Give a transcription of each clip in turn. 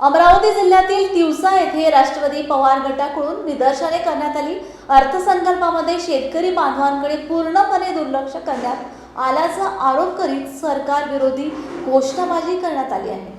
अमरावती जिल्ह्यातील तिवसा येथे राष्ट्रवादी पवार गटाकडून निदर्शने करण्यात आली. अर्थसंकल्पामध्ये शेतकरी बांधवांकडे पूर्णपणे दुर्लक्ष करण्यात आल्याचा आरोप करीत सरकार विरोधी घोषणाबाजी करण्यात आली आहे.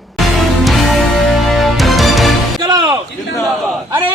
अरे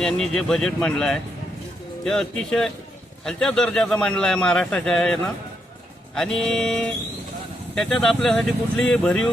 यांनी जे बजेट मांडलं आहे ते अतिशय खालच्या दर्जाचं मांडलं आहे महाराष्ट्राच्या यानं आणि त्याच्यात आपल्यासाठी कुठलीही भरीव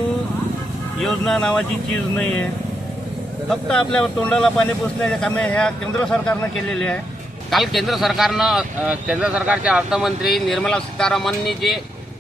योजना नावाची चीज नाही आहे फक्त आपल्या तोंडाला पाणी पुसण्याचे कामे ह्या केंद्र सरकारनं केलेली आहे. काल केंद्र सरकारनं केंद्र सरकारच्या अर्थमंत्री निर्मला सीतारामननी जे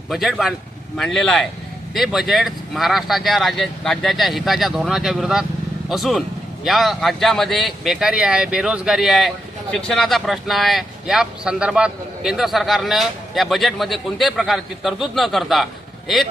बजेट मांडलेलं आहे ते बजेट महाराष्ट्राच्या राज्या राज्याच्या हिताच्या धोरणाच्या विरोधात असून या राज्यामध्ये बेकारी आहे बेरोजगारी आहे शिक्षणाचा प्रश्न आहे या संदर्भात केंद्र सरकारनं या बजेटमध्ये कोणत्याही प्रकारची तरतूद न करता एक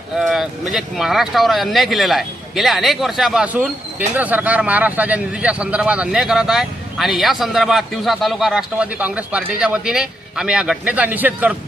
म्हणजे महाराष्ट्रावर अन्याय केलेला आहे. गेल्या अनेक वर्षापासून केंद्र सरकार महाराष्ट्राच्या निधीच्या संदर्भात अन्याय करत आहे. आणि या संदर्भात तिवसा तालुका राष्ट्रवादी काँग्रेस पार्टीच्या वतीने आम्ही या घटनेचा निषेध करतो.